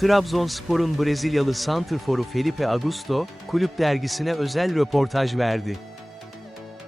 Trabzonspor'un Brezilyalı santrforu Felipe Augusto, kulüp dergisine özel röportaj verdi.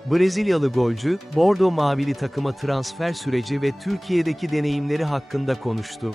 Brezilyalı golcü, Bordo Mavili takıma transfer süreci ve Türkiye'deki deneyimleri hakkında konuştu.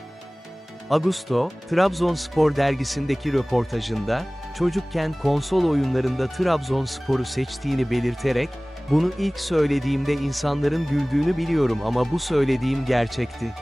Augusto, Trabzonspor dergisindeki röportajında, çocukken konsol oyunlarında Trabzonspor'u seçtiğini belirterek, bunu ilk söylediğimde insanların güldüğünü biliyorum ama bu söylediğim gerçekti.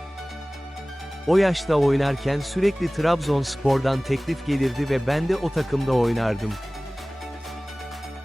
O yaşta oynarken sürekli Trabzonspor'dan teklif gelirdi ve ben de o takımda oynardım.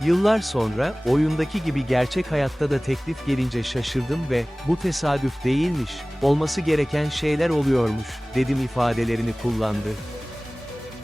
Yıllar sonra, oyundaki gibi gerçek hayatta da teklif gelince şaşırdım ve, bu tesadüf değilmiş, olması gereken şeyler oluyormuş, dedim ifadelerini kullandı.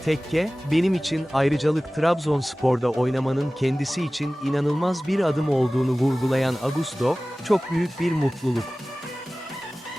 Tekke, benim için ayrıcalık Trabzonspor'da oynamanın kendisi için inanılmaz bir adım olduğunu vurgulayan Augusto, çok büyük bir mutluluk.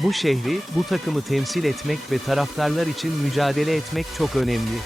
Bu şehri, bu takımı temsil etmek ve taraftarlar için mücadele etmek çok önemli.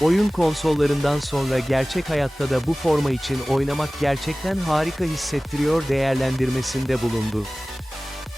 Oyun konsollarından sonra gerçek hayatta da bu forma için oynamak gerçekten harika hissettiriyor değerlendirmesinde bulundu.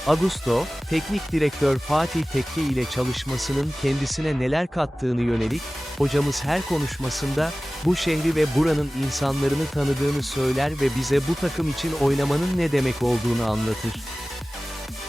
Augusto, teknik direktör Fatih Tekke ile çalışmasının kendisine neler kattığını yönelik, hocamız her konuşmasında, bu şehri ve buranın insanlarını tanıdığını söyler ve bize bu takım için oynamanın ne demek olduğunu anlatır.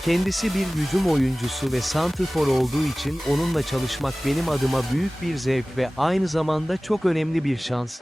Kendisi bir hücum oyuncusu ve santrfor olduğu için onunla çalışmak benim adıma büyük bir zevk ve aynı zamanda çok önemli bir şans.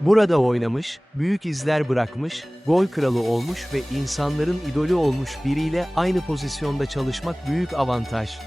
Burada oynamış, büyük izler bırakmış, gol kralı olmuş ve insanların idolü olmuş biriyle aynı pozisyonda çalışmak büyük avantaj.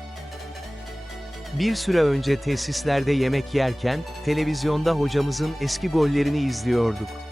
Bir süre önce tesislerde yemek yerken, televizyonda hocamızın eski gollerini izliyorduk.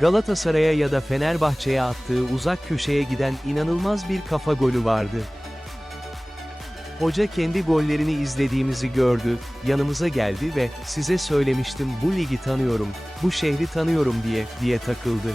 Galatasaray'a ya da Fenerbahçe'ye attığı uzak köşeye giden inanılmaz bir kafa golü vardı. Hoca kendi gollerini izlediğimizi gördü, yanımıza geldi ve size söylemiştim bu ligi tanıyorum, bu şehri tanıyorum diye diye takıldı.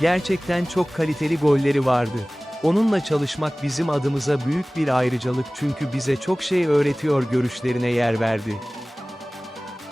Gerçekten çok kaliteli golleri vardı. Onunla çalışmak bizim adımıza büyük bir ayrıcalık çünkü bize çok şey öğretiyor görüşlerine yer verdi.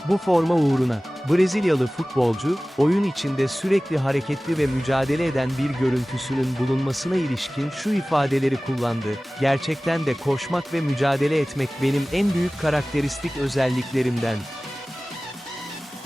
Bu forma uğruna, Brezilyalı futbolcu, oyun içinde sürekli hareketli ve mücadele eden bir görüntüsünün bulunmasına ilişkin şu ifadeleri kullandı. Gerçekten de koşmak ve mücadele etmek benim en büyük karakteristik özelliklerimden.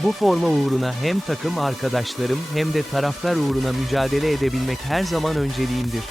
Bu forma uğruna hem takım arkadaşlarım hem de taraftar uğruna mücadele edebilmek her zaman önceliğimdir.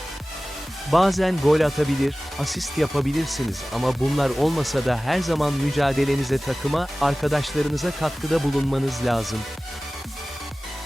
Bazen gol atabilir, asist yapabilirsiniz ama bunlar olmasa da her zaman mücadelenize takıma, arkadaşlarınıza katkıda bulunmanız lazım.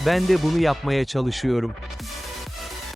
Ben de bunu yapmaya çalışıyorum.